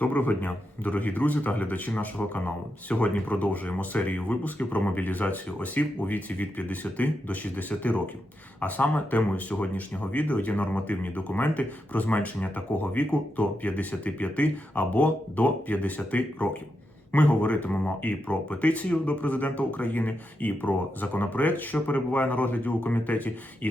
Доброго дня, дорогі друзі та глядачі нашого каналу. Сьогодні продовжуємо серію випусків про мобілізацію осіб у віці від 50 до 60 років. А саме темою сьогоднішнього відео є нормативні документи про зменшення такого віку до 55 або до 50 років. Ми говоритимемо і про петицію до президента України, і про законопроект, що перебуває на розгляді у комітеті, і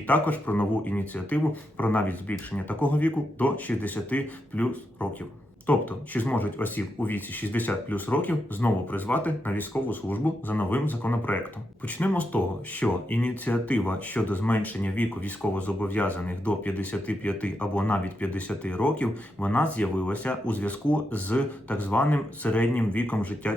також про нову ініціативу про навіть збільшення такого віку до 60 плюс років. Тобто, чи зможуть осіб у віці 60 плюс років знову призвати на військову службу за новим законопроектом? Почнемо з того, що ініціатива щодо зменшення віку військовозобов'язаних до 55 або навіть 50 років вона з'явилася у зв'язку з так званим середнім віком життя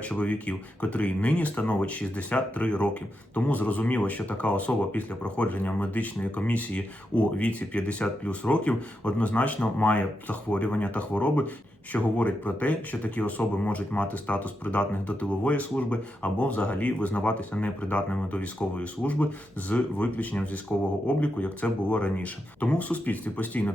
чоловіків, котрий нині становить 63 роки. Тому зрозуміло, що така особа після проходження медичної комісії у віці 50 плюс років однозначно має захворювання та хвороби що говорить про те, що такі особи можуть мати статус придатних до тилової служби або взагалі визнаватися непридатними до військової служби з виключенням з військового обліку, як це було раніше. Тому в суспільстві постійно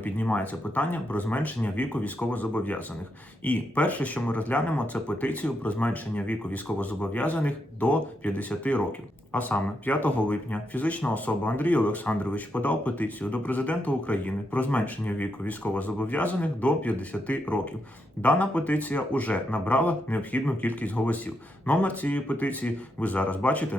піднімається питання про зменшення віку військовозобов'язаних. І перше, що ми розглянемо, це петицію про зменшення віку військовозобов'язаних до 50 років. А саме 5 липня фізична особа Андрій Олександрович подав петицію до президента України про зменшення віку військовозобов'язаних до 50 років. Дана петиція уже набрала необхідну кількість голосів. Номер цієї петиції ви зараз бачите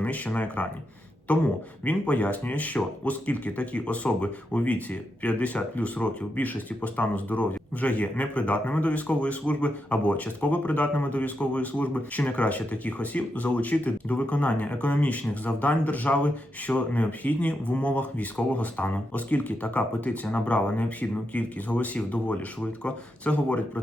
нижче на екрані. Тому він пояснює, що оскільки такі особи у віці 50 плюс років більшості по стану здоров'я вже є непридатними до військової служби або частково придатними до військової служби, чи не краще таких осіб залучити до виконання економічних завдань держави, що необхідні в умовах військового стану, оскільки така петиція набрала необхідну кількість голосів доволі швидко, це говорить про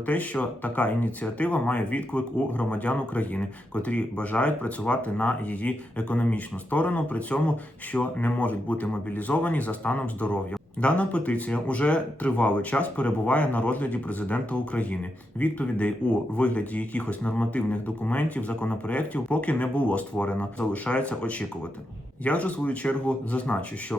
те, що така ініціатива має відклик у громадян України, котрі бажають працювати на її економічну сторону, при цьому що не можуть бути мобілізовані за станом здоров'я. Дана петиція уже тривалий час перебуває на розгляді президента України. Відповідей у вигляді якихось нормативних документів, законопроєктів поки не було створено. Залишається очікувати. Я ж у свою чергу зазначу, що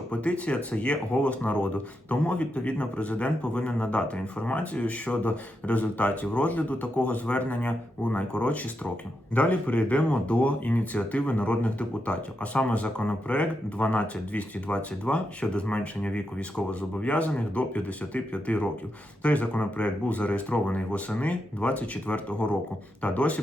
петиція це є голос народу, тому відповідно президент повинен надати інформацію щодо результатів розгляду такого звернення у найкоротші строки. Далі перейдемо до ініціативи народних депутатів, а саме законопроект 12222 щодо зменшення віку військовозобов'язаних до 55 років. Цей законопроект був зареєстрований восени 2024 року та досі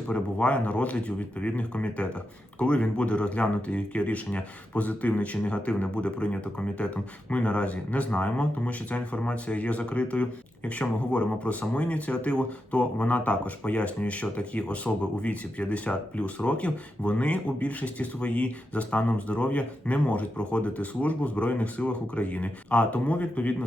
перебуває на розгляді у відповідних комітетах. Коли він буде розглянутий, яке рішення позитивне чи негативне буде прийнято комітетом, ми наразі не знаємо, тому що ця інформація є закритою. Якщо ми говоримо про саму ініціативу, то вона також пояснює, що такі особи у віці 50 плюс років вони у більшості своїй за станом здоров'я не можуть проходити службу в збройних силах України. А тому відповідно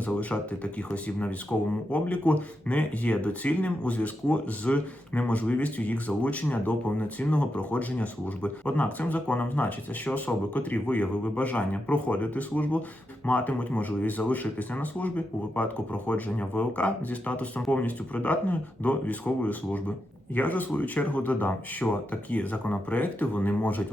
залишати таких осіб на військовому обліку не є доцільним у зв'язку з неможливістю їх залучення до повноцінного проходження служби. Однак цим законом значиться, що особи, котрі виявили бажання проходити службу, матимуть можливість залишитися на службі у випадку проходження ВЛК зі статусом повністю придатною до військової служби. Я ж у свою чергу додам, що такі законопроекти вони можуть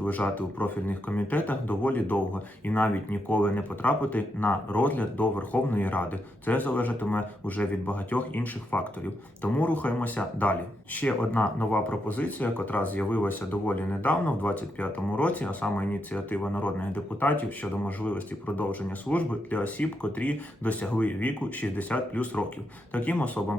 лежати у профільних комітетах доволі довго і навіть ніколи не потрапити на розгляд до Верховної Ради. Це залежатиме уже від багатьох інших факторів. Тому рухаємося далі. Ще одна нова пропозиція, котра з'явилася доволі недавно, в 25-му році, а саме ініціатива народних депутатів щодо можливості продовження служби для осіб, котрі досягли віку 60 плюс років. Таким особам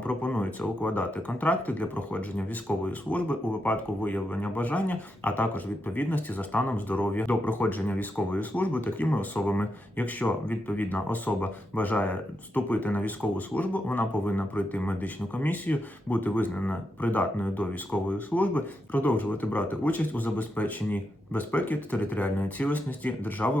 пропонується укладати контракти для проходження військової служби у випадку виявлення бажання, а також відповідності за станом здоров'я до проходження військової служби такими особами. Якщо відповідна особа бажає вступити на військову службу, вона повинна пройти медичну комісію, бути визнана придатною до військової служби, продовжувати брати участь у забезпеченні безпеки та територіальної цілісності держави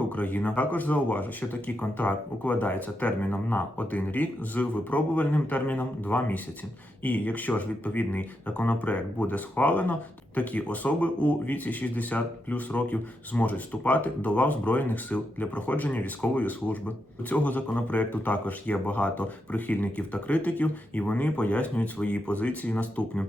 Україна. Також зауважу, що такий контракт укладається терміном на один рік з випробувальним терміном два місяці. І якщо ж відповідний законопроект буде схвалено, Такі особи у віці 60 плюс років зможуть вступати до лав збройних сил для проходження військової служби. У цього законопроекту також є багато прихильників та критиків, і вони пояснюють свої позиції наступним: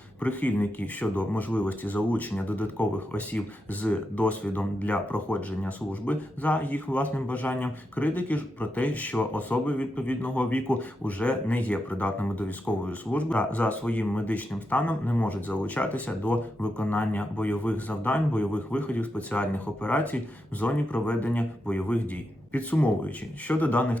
прихильники щодо можливості залучення додаткових осіб з досвідом для проходження служби за їх власним бажанням. Критики ж про те, що особи відповідного віку вже не є придатними до військової служби та за своїм медичним станом не можуть залучатися до виконання бойових завдань, бойових виходів, спеціальних операцій в зоні проведення бойових дій. Підсумовуючи, щодо даних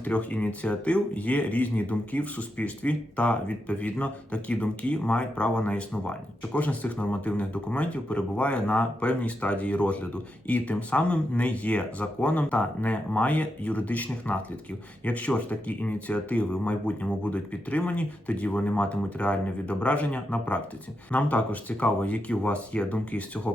трьох ініціатив є різні думки в суспільстві, та відповідно такі думки мають право на існування. Що кожен з цих нормативних документів перебуває на певній стадії розгляду і тим самим не є законом та не має юридичних наслідків. Якщо ж такі ініціативи в майбутньому будуть підтримані, тоді вони матимуть реальне відображення на практиці. Нам також цікаво, які у вас є думки з цього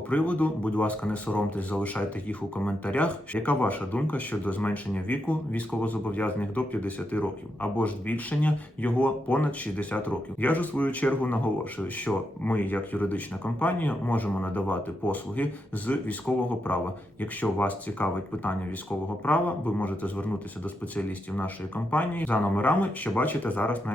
приводу. Будь ласка, не соромтесь, залишайте їх у коментарях. Яка ваша думка щодо зменшення віку військовозобов'язаних до 50 років або ж збільшення його понад 60 років? Я ж у свою чергу наголошую, що ми, як юридична компанія, можемо надавати послуги з військового права. Якщо вас цікавить питання військового права, ви можете звернутися до спеціалістів нашої компанії за номерами, що бачите зараз на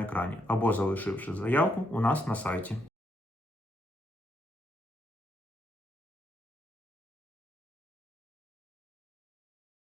екрані, або залишивши заявку у нас на сайті.